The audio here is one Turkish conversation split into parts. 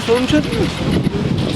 sorunu çözmüyor.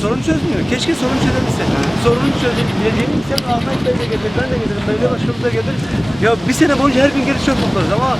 Sorun çözmüyor. Keşke sorun çözebilse. Sorunu çözebileceğini sen Ahmet Bey de gelir, ben de gelirim, belediye başkanı da gelir. Ya bir sene boyunca her gün geri çöp toplarız ama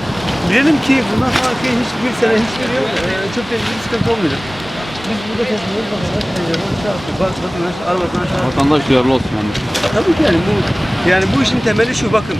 bilelim ki bundan sonraki hiçbir sene hiçbir yıl e, çöp bir sıkıntı olmayacak. Biz burada topluyoruz, vatandaş pencereden aşağı atıyor. Bak vatandaş arabadan atıyor. Vatandaş duyarlı olsun yani. Tabii ki yani bu yani bu işin temeli şu bakın.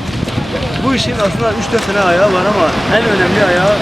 Bu işin aslında 3-4 tane ayağı var ama en önemli ayağı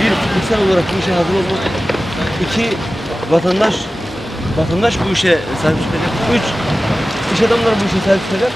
bir fikirsel olarak bu işe hazır olmak. İki vatandaş vatandaş bu işe sahip çıkacak. Üç iş adamları bu işe sahip çıkacak.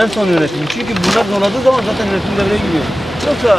En son yönetim. Çünkü bunlar donadığı zaman zaten yönetim devreye giriyor. Yoksa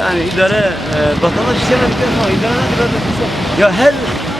yani idare e, vatandaş istemedikten sonra idare ne kadar yapılsa ya her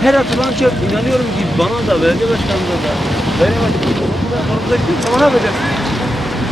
her atılan çöp inanıyorum ki bana da belediye başkanımıza da belediye başkanımıza da zaman ne yapacağız?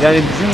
Yani bizim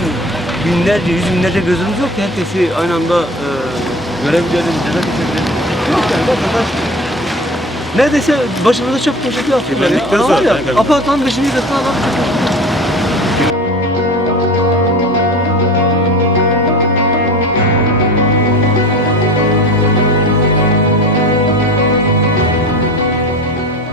binlerce, yüz binlerce gözümüz yok ki herkesi aynı anda e, görebilelim, cennet geçebilelim. Yok yani vatandaş Neredeyse başımıza çöp poşeti atıyorlar. ya. Adam var ya, apartmanın beşinci katına adam çöp poşeti